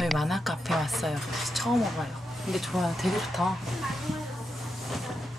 저희 만화 카페 왔어요. 처음 와봐요. 근데 좋아요. 되게 좋다.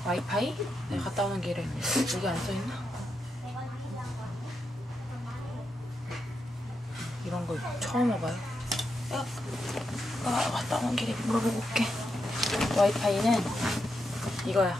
와이파이? 내가 갔다 오는 길에 여기 안 써있나? 이런 거 처음 와봐요. 아, 아, 갔다 오는 길에 물어보고 올게. 와이파이는 이거야.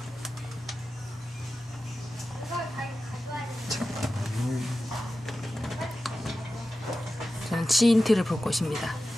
저는 치인트를 볼 것입니다.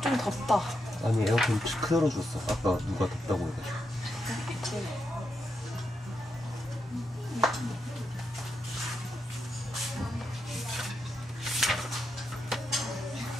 근데 좀 덥다. 아니 에어컨 틀어줬어 아까 누가 덥다고 해가지고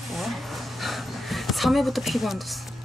뭐야? 3회부터 피부 안 좋았어.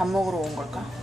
밥 먹으러 온 걸까?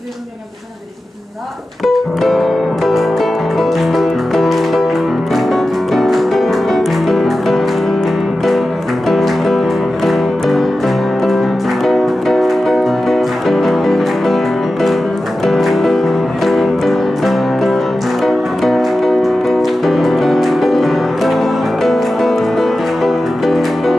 I'm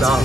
맞다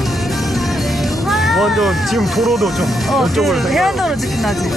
완전 지금 도로도 좀 어, 그 이쪽으로 생각 해안도로 느낌 나지?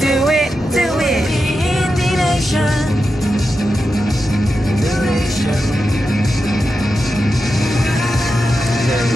Do it, do it. Indignation.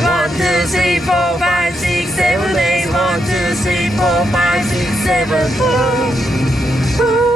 One, two, three, four, five, six, seven, eight. One, two, three, four, five, six, seven. Ooh, ooh.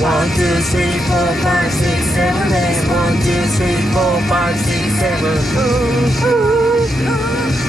One, two, three, four, five, six, seven, eight. One, two, three, four, five, six, seven. Ooh, ooh,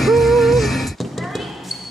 ooh.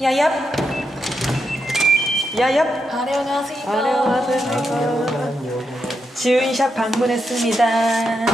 야얍. 야얍. 안녕하세요. 안녕하세요. 지훈샵 방문했습니다.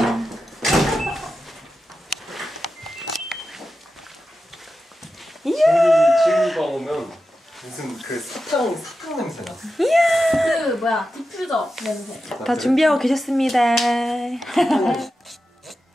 지은이가 오면 무슨 그 사탕 사탕 냄새 나. 그 뭐야 디퓨저 냄새. 다 준비하고 계셨습니다.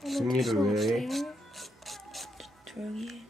준비를 왜 해? 조용히 해.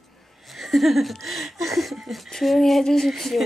조용히 해주십시오.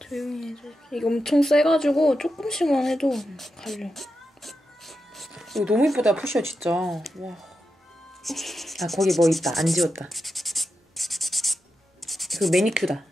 조용히 해주십시오. 이게 엄청 세가지고 조금씩만 해도 갈려. 이거 너무 이쁘다 푸셔 진짜. 와. 아 거기 뭐 있다 안 지웠다. 그 매니큐다.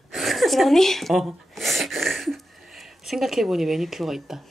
그러니 어. 생각해보니 매니큐어가 있다.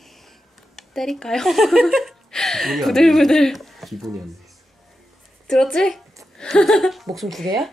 때릴까요? 기분이 안 부들부들. 돼. 기분이 안 돼. 들었지? 목숨 두 개야?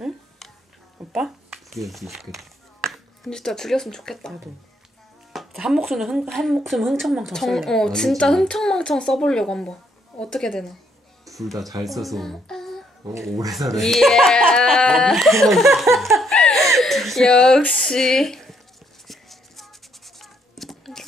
응? 오빠? 그게 좋겠다. 진짜 죽였으면 좋겠다. 나도. 한 목숨은 흥, 한 목숨 흥청망청 정, 쏠래. 어 아니지. 진짜 흥청망청 써보려고 한번. 어떻게 되나? 둘다 잘 써서 어, 오래 살아. 이야. 역시.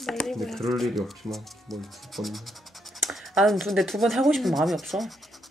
근데 그럴 일이 없지만 뭘두 번. 나는 근데 두 번 살고 싶은 마음이 없어.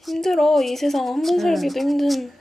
힘들어 이 세상 한 번 살기도 힘든.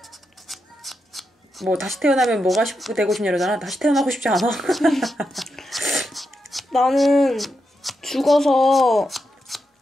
뭐 다시 태어나면 뭐가 싶, 되고 싶냐 이러잖아. 다시 태어나고 싶지 않아. 나는 죽어서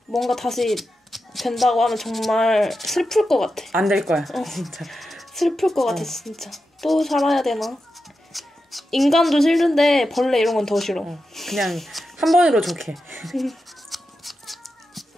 뭔가 다시 된다고 하면 정말 슬플 것 같아. 안 될 거야. 진짜. 슬플 것 같아 진짜. 또 살아야 되나? 인간도 싫은데 벌레 이런 건 더 싫어. 그냥 한 번으로 좋게.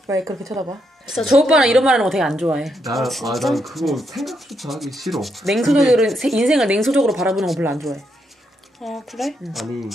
왜 그렇게 쳐다봐? 저 오빠는 이런 말 하는 거 되게 안 좋아해. 나아난 그거 생각조차 하기 싫어. 냉소적으로 세- 인생을 냉소적으로 바라보는 거 별로 안 좋아해. 아 그래? 아니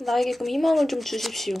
나에게 그럼 희망을 좀 주십시오.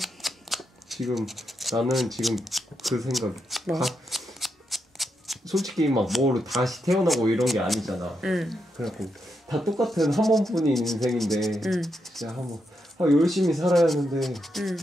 지금 나는 지금 그 생각. 뭐? 다, 솔직히 막 뭐로 다시 태어나고 이런 게 아니잖아. 응. 그래갖고 다 똑같은 한 번뿐인 인생인데 응. 진짜 한번 아, 열심히 살아야 하는데 응.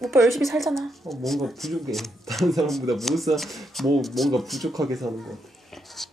오빠 열심히 살잖아. 어, 뭔가 부족해. 다른 사람보다 못사 뭐 뭔가 부족하게 사는 것 같아.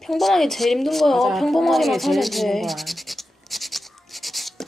평범하게 제일 힘든 거야. 맞아. 평범하게만 살면 돼. 거야.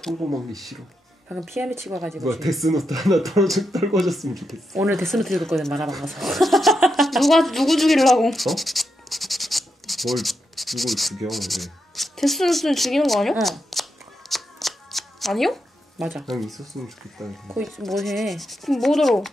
평범한 게 싫어. 방금 피아노 치고 와가지고 누가 데스노트 하나 떨어져 떨궈졌으면 좋겠어. 오늘 데스노트 읽었거든 만화방 가서. 누가 누구 죽이려고? 어? 뭘 누굴 죽여? 왜? 데스노트는 죽이는 거 아니야? 어 아니요? 맞아. 그냥 있었으면 좋겠다. 이거. 거기 뭐해? 그럼 뭐 들어?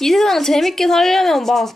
이 세상 재밌게 살려면 막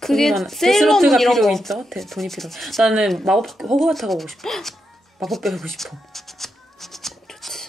그게. 세일러문 데스노트가 이런 필요 거. 있어? 데, 돈이 필요. 나는 마법 호그와트 가고 싶어. 마법 배우고 싶어.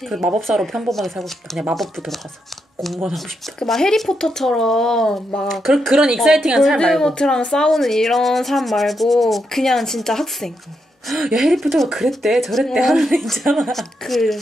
그 마법사로 평범하게 살고 싶다. 그냥 마법부 들어가서 공부하고 싶다. 그 막 해리포터처럼 막 그런 그런 익사이팅한 삶 말고. 볼드모트랑 싸우는 이런 사람 말고 그냥 진짜 학생. 야 해리포터가 그랬대 저랬대 하는 애 있잖아. 그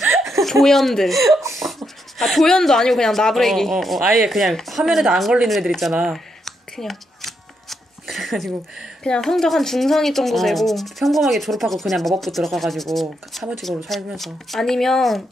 조연들. 아 조연도 아니고 그냥 나부레기. 어, 어, 어. 아예 그냥 화면에도 안 걸리는 애들 있잖아. 그냥 그래가지고 그냥 성적 한 중상위 정도 어, 되고 평범하게 졸업하고 그냥 마법부 들어가가지고 사무직으로 살면서 아니면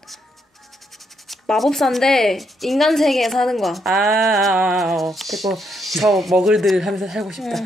마법사인데 인간 세계에 사는 거야. 아, 아, 아 어. 그리고 저 먹을들 하면서 살고 싶다.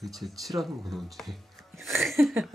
도대체 칠하는 건 언제?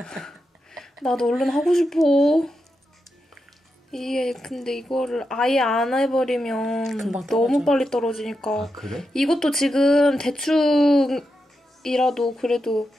나도 얼른 하고 싶어. 이게 근데 이거를 아예 안 해버리면 금방 너무. 빨리 떨어지니까 아 그래? 이것도 지금 대충이라도 그래도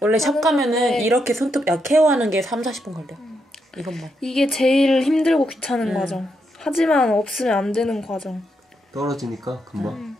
원래 샵 가면은 하는데. 이렇게 손톱 야 케어하는 게 3, 40분 걸려. 이것만. 이게 제일 힘들고 귀찮은 음. 과정. 하지만 없으면 안 되는 과정. 떨어지니까 금방. 음.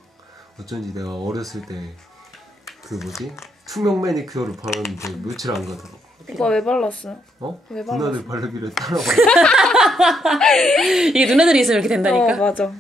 어쩐지 내가 어렸을 때 그 뭐지 투명 매니큐어를 바르는데 며칠 안 가더라고. 오빠 왜 발랐어? 어? 왜 발랐어? 누나들 바르기를 따라가. 이게 누나들이 있으면 이렇게 어 된다니까. 맞아. 어,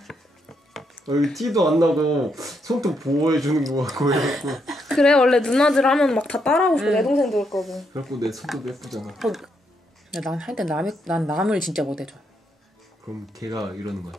여기 티도 안 나고 손톱 보호해 주는 거 같고 이래갖고 그래 원래 누나들 하면 막 다 따라하고 음. 싶어 내 동생도 그랬거든. 그래갖고 내 손톱 예쁘잖아. 야, 난 할때 남의 난 남을 진짜 못 해줘. 그럼 걔가 이러는 거야.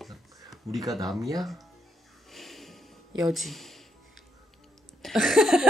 우리가 남이야? 여지.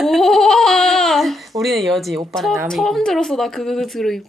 우와 우리는 여지, 오빠는 처, 남이. 처음 들었어 나 그거 들으.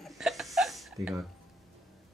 내가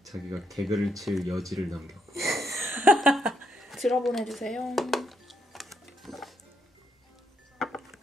자기가 개그를 칠 여지를 남겨. 드라 보내주세요.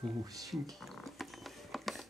오 신기.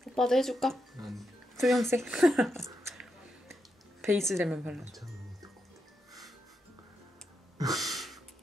오빠도 해줄까? 난 투명색. 베이스 되면 발라. 참.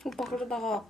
오빠 그러다가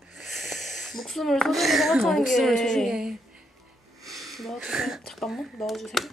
목숨을 소중히 생각하는 목숨을 게 소중해. 넣어주세요. 잠깐만 넣어주세요.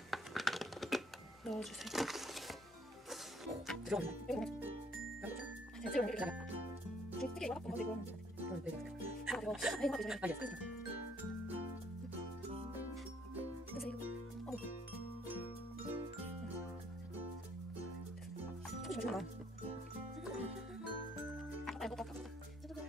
넣어주세요.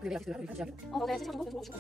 근데 내가 계속 연락을 유지하고 어 내가 세시간 정도 계속 오고 싶어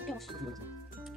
이거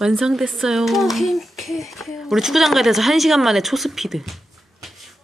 완성됐어요. 어, 우리 축구장가에 대해서 1시간 만에 초스피드.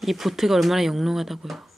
이 보트가 얼마나 영롱하다고요.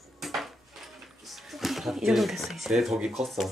이 정도 됐어 이제. 내 덕이 컸어.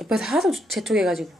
옆에서 하도 재촉해가지고.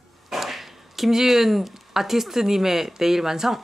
김지은 아티스트님의 내일 완성.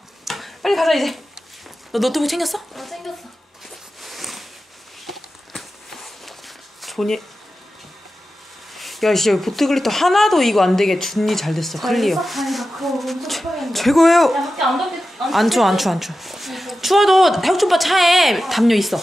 빨리 가자 이제. 너 노트북 챙겼어? 존이. 야, 씨, 여기 보트 글리터 하나도 이거 안 되게 준이 잘 됐어. 클리어. 추워했는데. 최고예요. 야 밖에 안 덥게 안안 추워, 안 추워, 안 추워. 추워도 해옥초빠 차에 담요 있어.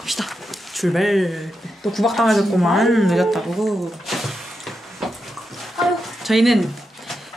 갑시다. 출발. 또 구박 당하셨구만. 늦었다고. 아유 저희는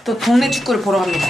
또 동네 축구를 보러 갑니다.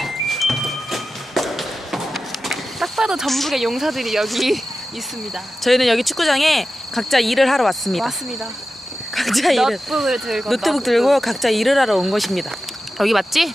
딱 봐도 전북의 용사들이 여기 있습니다. 저희는 여기 축구장에 각자 일을 하러 왔습니다. 맞습니다. 각자 일을. 노트북을 들고 노트북 들고 각자 일을 하러 온 것입니다. 여기 맞지?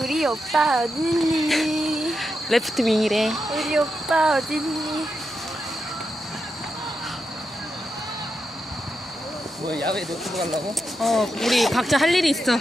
우리 오빠 어딨니? 레프트 윙이래. 우리 오빠 어딨니? 뭐 야외 노트북 하려고? 어, 우리 각자 할 일이 있어.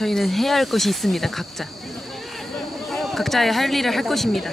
저희는 해야 할 것이 있습니다, 각자. 각자의 할 일을 할 것입니다.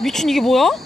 미친 이게 뭐야?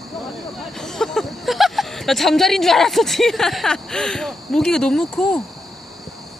나 잠자리인 줄 알았어, 지금. 모기가 너무 커.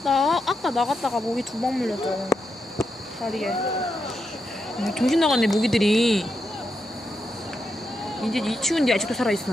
나 아까 나갔다가 목이 두방 물렸잖아. 다리에. 정신 나갔네 모기들이 이제 이 추운데 아직도 살아있어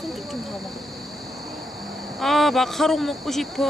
손톱 좀 봐봐. 아 마카롱 먹고 싶어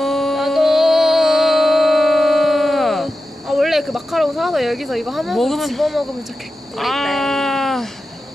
아 원래 그 마카롱 사서 여기서 이거 하면서 먹으면- 집어 먹으면 진짜 개꿀인데. 아,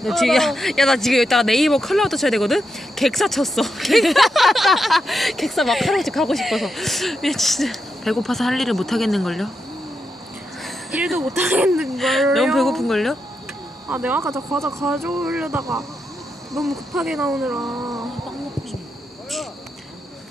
나 지금 아, 야, 야, 나 지금 여기다가 네이버 컬러부터 쳐야 되거든? 객사 쳤어. 객사 마카롱집 가고 싶어서. 야, 진짜. 배고파서 할 일을 못 하겠는걸요? 일도 못 하겠는 걸. 너무 배고픈걸요? 아 내가 아까 저 과자 가져오려다가 너무 급하게 나오느라. 빵 먹고 싶어.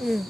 응.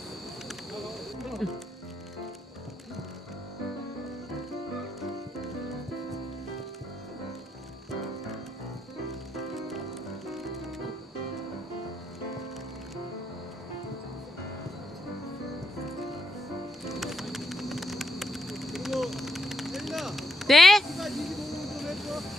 네?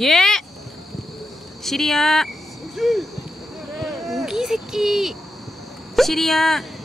예? 시리야. 모기 새끼. 시리야.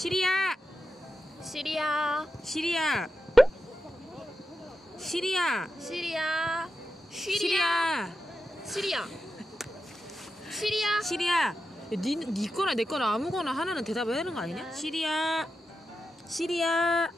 시리야. 시리야. 시리야. 시리야. 시리야. 시리야. 시리야. 시리야. 시리야. 니, 니 거나 내 거나 아무거나 하나는 대답해야 되는 거 아니냐? 시리야. 시리야.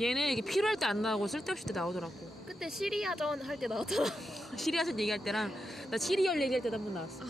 얘는 이게 필요할 때 안 나오고 쓸데없을 때 나오더라고. 그때 시리야전 할 때 나왔잖아. 시리아선 얘기할 때랑 나 시리얼 얘기할 때도 한 번 나왔어.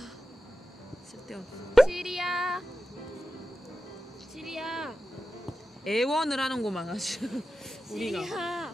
쓸데없어. 시리야. 시리야. 애원을 하는구만 아주. 우리가. 시리야.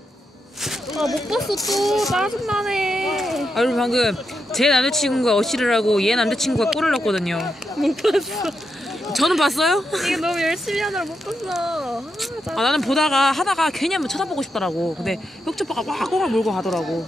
아못 봤어 또 짜증나네. 아, 여러분 방금 제 남자친구가 어시를 하고 얘 남자친구가 골을 넣었거든요. 못 봤어. 저는 봤어요? 이게 너무 열심히 하느라 못 봤어. 아, 짜- 아 나는 보다가 하다가 괜히 한번 쳐다보고 싶더라고. 근데 혁초빠가 막 공을 몰고 가더라고.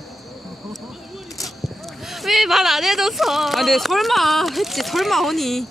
왜 말 안 해줘서? 아 근데 설마 했지 설마 허니.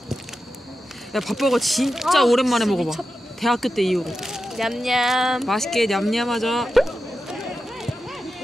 야 밥버거 진짜 아, 오랜만에 먹어봐. 대학교 때 이후로. 냠냠. 맛있게 냠냠하자.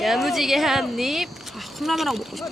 야무지게 한 입. 아, 컵라면하고 먹고 싶다.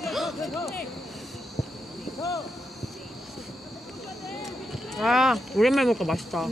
아, 오랜만에 먹으니까 맛있다.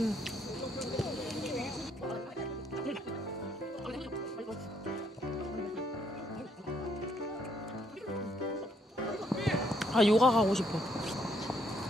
아, 요가 가고 싶어.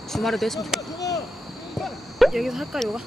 주말에도 했으면 좋겠다. 여기서 할까 요가?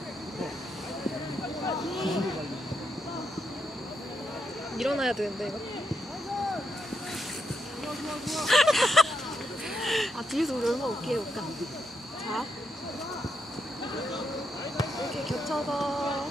일어나야 되는데 이거. 아 뒤에서 우리 얼마나 웃기게 볼까? 자. 이렇게 겹쳐서.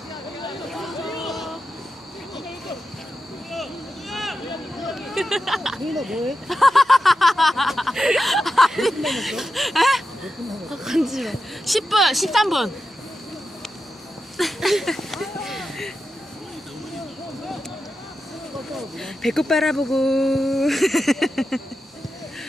아, 간지러. 10분, 13분. 배꼽 바라보고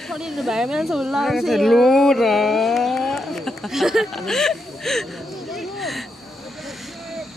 허리를 말면서 올라오세요. 로라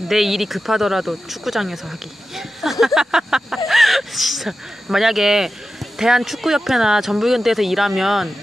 내 일이 급하더라도 축구장에서 하기 진짜 만약에 대한축구협회나 전북현대에서 일하면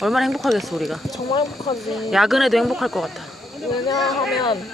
얼마나 행복하겠어 우리가 정말 행복하지. 야근해도 행복할 것 같아 왜냐하면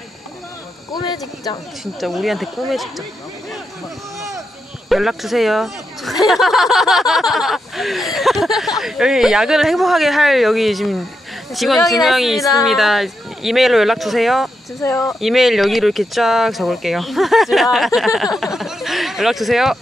꿈의 직장. 진짜 우리한테 꿈의 직장 연락 주세요 여기 야근을 행복하게 할 여기 지금 직원 두 명이 있습니다. 있습니다 이메일로 연락 주세요 주세요. 이메일 여기로 이렇게 쫙 적을게요 자. 연락 주세요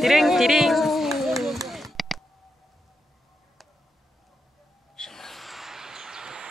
디링 디링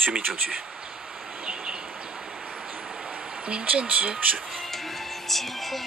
取民政局民政局是结婚，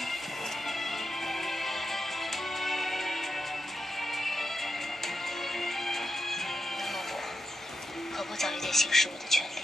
那么我可不早一点行使我的权利。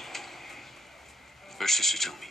而事实证明，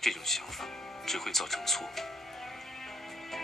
这种想法只会造成错误。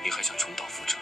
你还想重蹈覆辙？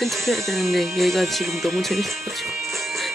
편집해야 되는데 얘가 지금 너무 재밌어가지고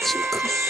싱크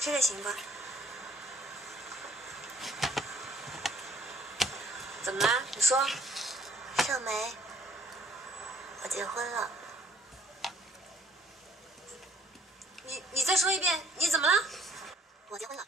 这个行吧？怎么啦？你说。秀梅，我结婚了。你你再说一遍，你怎么了？我结婚了。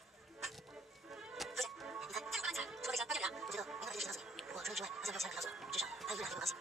过除此之外，好像没有其他条嘴了，至少还有一俩挺不高兴。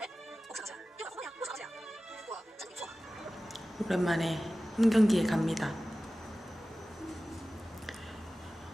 哎，我不是高兴，因为我婚呀，我是高兴。我真的没错嘛。 오랜만에 홍경기에 갑니다.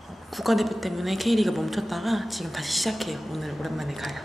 어, 국가대표 때문에 K리가 멈췄다가 지금 다시 시작해요. 오늘 오랜만에 가요.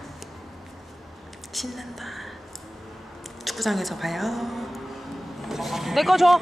신난다. 축구장에서 봐요. 내 거 줘.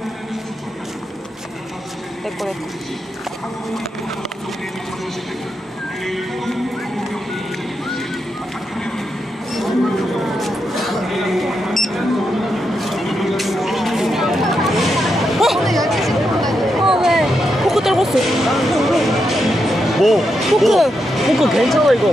내 거, 내 거. 포크 떨궜어. 뭐? 포크. 포크 괜찮아 이거.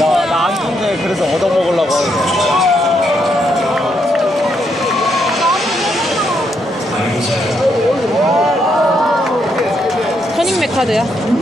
와. 나안 준대 그래서 얻어 먹으려고 하는 거야. 터닝 메카드야.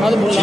나도 몰라.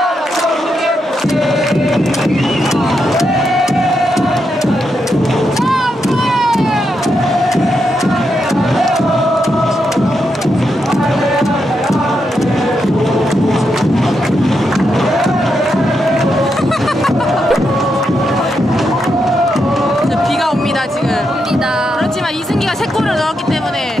올라왔기 때문에